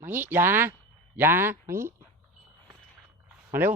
มางี้อยาอยามางี้มาเร็ว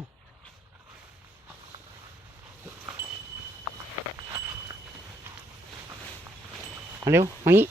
มาเร็วมางี้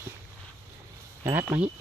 อย่ารัดมางี้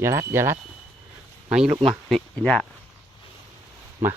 อย่ารัดอย่ารัดมางี้ลูกมานี่กินยามา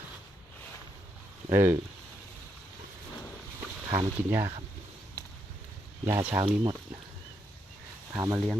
เออพามากินหญ้าครับหญ้าเช้านี้หมดพามาเลี้ยง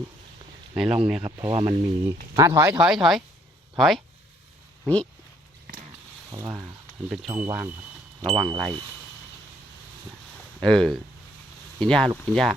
ในร่องเนี้ยครับ เพราะว่ามันมีมาถอยถอยถอยถอยนี่เพราะว่ามันเป็นช่องว่างครับ ระหว่างไรเออ กินหญ้าลูกกินหญ้า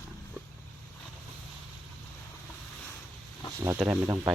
เราจะได้ไม่ต้องไป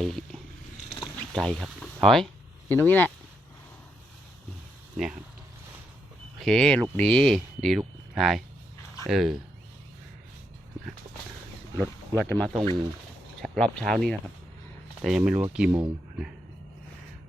ไกลครับ ถอย กินตรงนี้แหละ เนี่ยครับ โอเค ลูกดี ดีลูกชาย เออ รถว่าจะมาส่ง รอบเช้านี้นะครับ แต่ยังไม่รู้ว่ากี่โมงนะ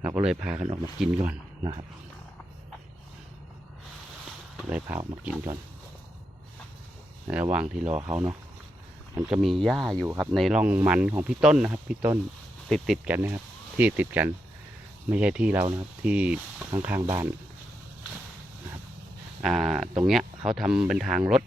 เราก็เลยพากันออกมากินก่อนนะครับเลยพาออกมากินก่อนในระหว่างที่รอเขาเนาะมันก็มีหญ้าอยู่ครับ ในร่องมันของพี่ต้นนะครับ พี่ต้นติดติดกันนะครับ ที่ติดกัน ไม่ใช่ที่เรานะครับ ที่ข้างๆบ้านนะครับ อ่า ตรงเนี้ยเขาทำเป็นทางรถ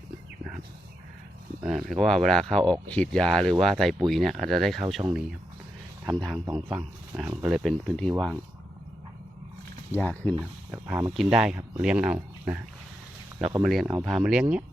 หมายความว่าเวลาเข้าออกฉีดยาหรือว่าใส่ปุ๋ยเนี่ยอาจจะได้เข้าช่องนี้ครับทำทางสองฝั่งนะครับก็เลยเป็นพื้นที่ว่างยากขึ้นครับพามากินได้ครับ เลี้ยงเอานะเราก็มาเลี้ยงเอาพามาเลี้ยงเนี้ย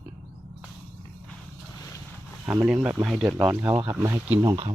พามาเลี้ยงแบบไม่ให้เดือดร้อนเขาครับไม่ให้กินของเขา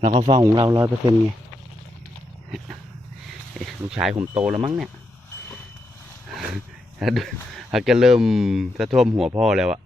แล้วก็เฝ้าของเราร้อยเปอร์เซ็นต์ไงลูกชายผมโตแล้วมั้งเนี่ยเขาจะเริ่มจะท่วมหัวพ่อแล้วอะ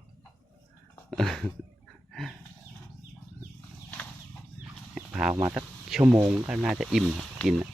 พาออกมาสักชั่วโมงก็น่าจะอิ่มกินน่ะ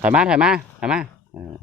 ถอยมาถอยมาถอยมาเออ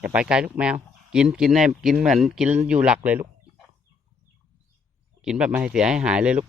อย่าไปไกลลูกแมว กินกินในกินเหมือนกินอยู่หลักเลยลูก กินแบบไม่ให้เสียให้หายเลยลูก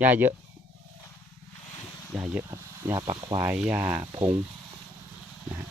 หญ้าเยอะหญ้าเยอะครับหญ้าปักควายหญ้าพงนะฮะ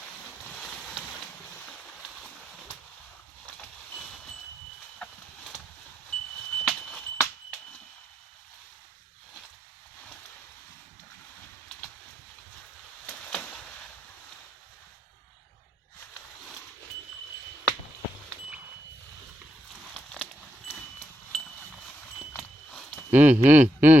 อืมอืมอืม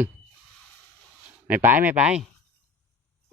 ไม่ไปไม่ไป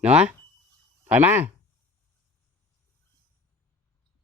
เนาะถอยมา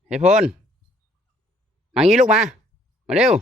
เฮ้พลมางี้ลูกมา มาเร็ว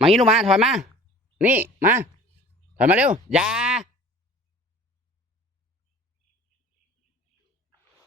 มางี้ลูกมา ถอยมา นี่ มา ถอยมาเร็ว อย่า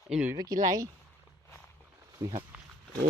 ไอ้หนุ่ยไปกินอะไร นี่ครับ โอ้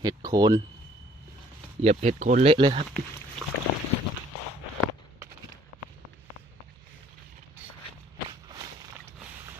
เห็ดโคน เหยียบเห็ดโคนเละเลยครับ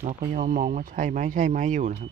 เราก็ยังมองว่าใช่ไหมใช่ไหมอยู่นะครับ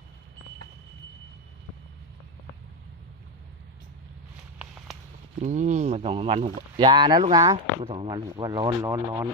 อืมมาสองวันหกยานะลูกนะมาสองวันหกว่าร้อนร้อนร้อน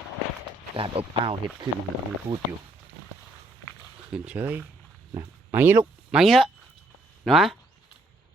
กาศอบอ้าวเห็ดขึ้นผมยังพูดอยู่ ขึ้นเฉยนะมางี้ลูก มางี้เถอะเนาะ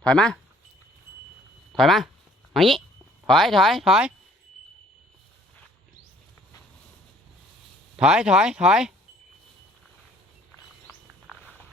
ถอยมา ถอยมา มางี้ ถอยถอยถอยถอยถอยถอย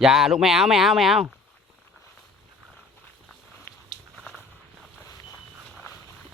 อย่าลูกไม่เอาไม่เอาไม่เอา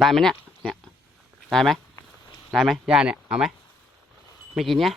ได้ไหมเนี่ยเนี่ยได้ไหมได้ไหมย่าเนี่ยเอาไหมไม่กินเนี่ย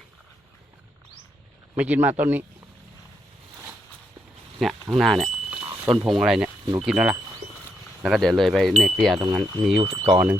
ไม่กินมาต้นนี้ เนี่ยข้างหน้าเนี่ย ต้นพงอะไรเนี่ยหนูกินแล้วล่ะ แล้วก็เดี๋ยวเลยไปในเปียตรงนั้นมีอยู่กอหนึ่ง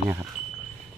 เนี่ยครับ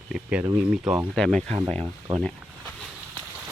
ในเปียตรงนี้มีกองแต่ไม่ข้ามไปเอากอเนี้ย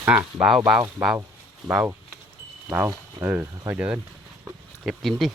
อะเบาเบาเบาเบาเบาเออค่อยเดิน เก็บกินดิ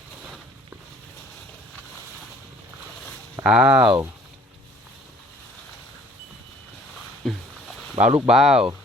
อืมเบาลูกเบาเบาลูกเบา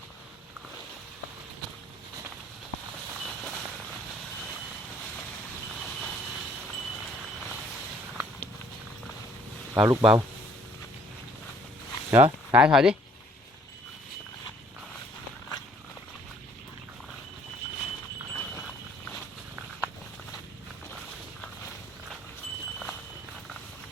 เดี๋ยวถอยถอยดิ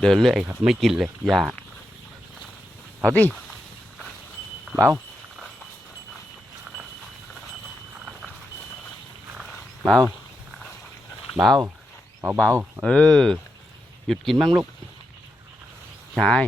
เดินเรื่อยครับไม่กินเลยหญ้าเอาดิเบาเบาเบา เบาเบาเออ หยุดกินบ้างลูก ชาย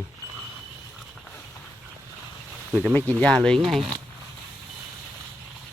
หนูจะไม่กินหญ้าเลยไง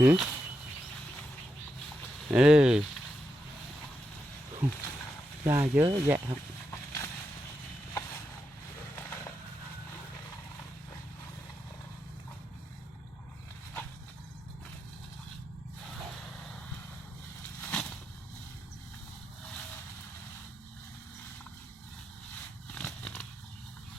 หืมเออหญ้าเยอะแยะครับ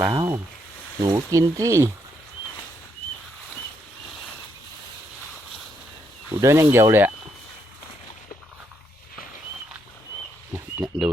บ้าวหนูกินสิหนูเดินอย่างเดียวเลยอะเนี่ยดู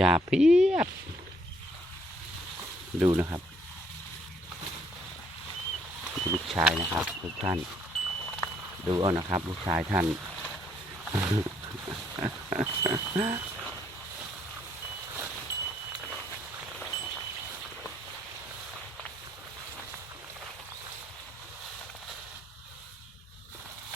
ยาเพียบ ดูนะครับลูกชายนะครับทุกท่าน ดูเอานะครับ ลูกชายท่าน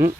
嗯。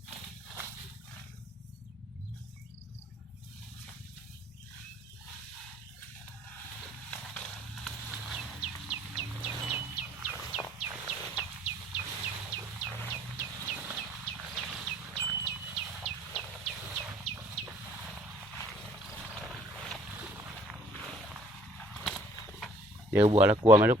เจอวัวแล้วกลัวไหมลูก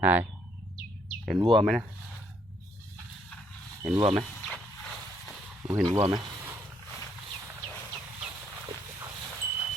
ใช่เห็นวัวไหมนะ เห็นวัวไหมหนูเห็นวัวไหม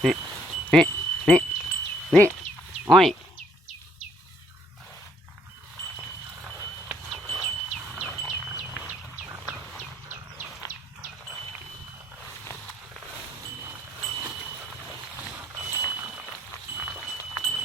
นี่ นี่ นี่ นี่ อ้อย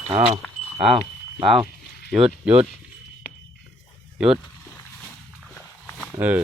เอาเอาเอาหยุดหยุดหยุด เออ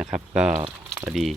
นะครับ ก็พอดี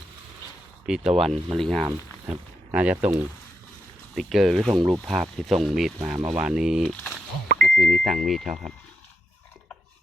พี่ตะวันมะลิงามครับน่าจะส่งติ๊กเกอร์หรือส่งรูปภาพที่ส่งมีดมาเมื่อวานนี้เมื่อคืนนี้สั่งมีดเขาครับ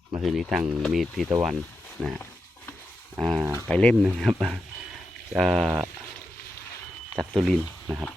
เมื่อคืนนี้สั่งมีดพี่ตะวันนะฮะอ่าไปเล่มหนึงครับก็จากสุรินนะครับ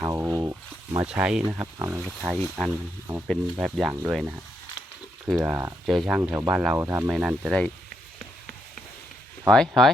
เอามาใช้นะครับ เอามาใช้อีกอันเอามาเป็นแบบอย่างด้วยนะฮะ ผื่อเจอช่างแถวบ้านเราถ้าไม่นั่นจะได้ถอยถอย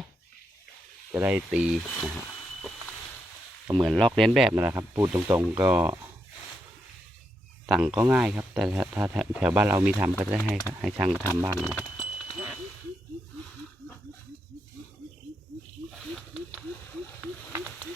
จะได้ตีนะฮะก็เหมือนลอกเลียนแบบนั่นแหละครับ พูดตรงๆก็สั่งก็ง่ายครับ แต่ถ้าถาแถวบ้านเรามีทำก็จะได้ให้ให้ช่างทำบ้างนะ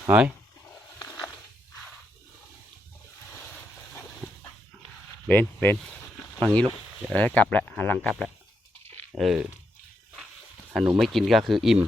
ถอยเบนเบนฝั่งนี้ลูก เดี๋ยวได้กลับแล้วหันหลังกลับแล้วเออถ้าหนูไม่กินก็คืออิ่ม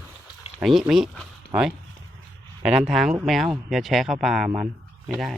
อย่างนี้อย่งนี้หอยไปทำทางลูกแมวอย่าแชร์เข้าป่ามันไม่ได้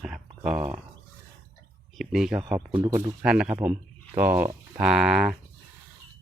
นะครับก็คลิปนี้ก็ขอบคุณทุกคนทุกท่านนะครับผมก็พา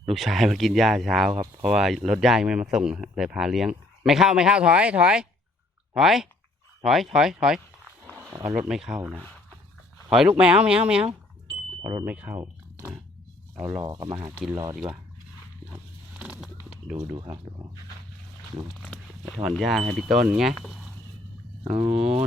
ลูกชายมากินหญ้าเช้าครับ เพราะว่ารถย่ายังไม่มาส่งเลยพาเลี้ยง ไม่เข้าไม่เข้าถอย ถอย ถอย ถอย ถอยถอยเอารถไม่เข้านะ ถอยลูกแมวแมวแมวเพราะรถไม่เข้าเรารอกับมาหากินรอดีกว่า ดูดูครับดูดูถอนหญ้าให้พี่ต้นไงโอ้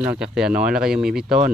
นอกจากเสียน้อยแล้วก็ยังมีพี่ต้น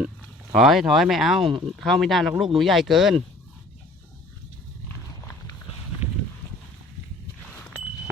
ถอยถอยไม่เอา เข้าไม่ได้หรอกลูกหนูใหญ่เกิน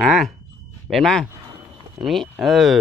อะเป็นมาตรงนี้ เออ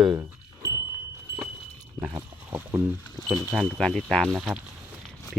นะครับ ขอบคุณทุกคนทุกท่านทุกการติดตามนะครับ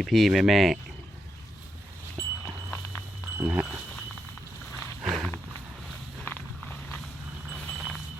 พี่ๆแม่ๆนะฮะ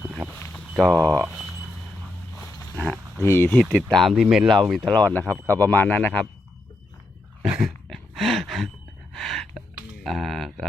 นะครับ ก็นะฮะที่ที่ติดตามที่เมนเรามีตลอดนะครับ ก็ประมาณนั้นนะครับอ่าก็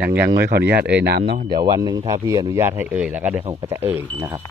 ยังยังไม่ขออนุญาตเอ่ยน้ำเนาะเดี๋ยววันหนึ่งถ้าพี่อนุญาตให้เอ่ยแล้วก็เดี๋ยวผมก็จะเอ่ยนะครับ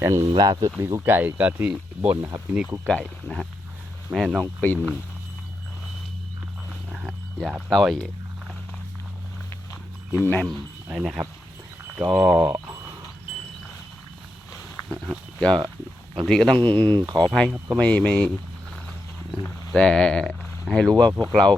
อย่างล่าสุดมีกุ๊กไก่ก็ที่บนนะครับ ที่นี่กุ๊กไก่นะฮะแม่น้องปินนะฮะยาต้อยพิมแมมอะไรนะครับ ก็ก็บางทีก็ต้องขออภัยครับก็ไม่ไม่ แต่ให้รู้ว่าพวกเรา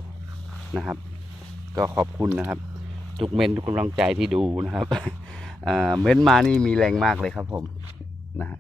นะครับ ก็ขอบคุณนะครับ ทุกเมนทุกกำลังใจที่ดูนะครับ เม้นมานี่มีแรงมากเลยครับผมนะฮะ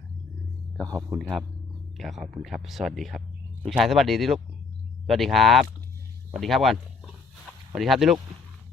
ก็ขอบคุณครับก็ขอบคุณครับ สวัสดีครับ ลูกชายสวัสดีดิลูกสวัสดีครับสวัสดีครับก่อนสวัสดีครับดิลูก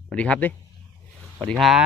สวัสดีครับดิสวัสดีครั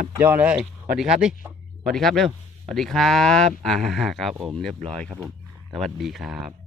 บย่อเลยสวัสดีครับดิสวัสดีครับเร็วสวัสดีครับอ่าครับผมเรียบร้อยครับผมสวัสดีครับ